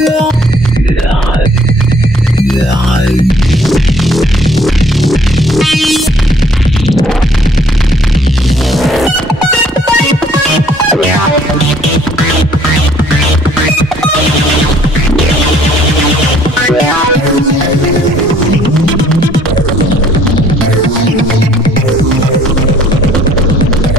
Yeah.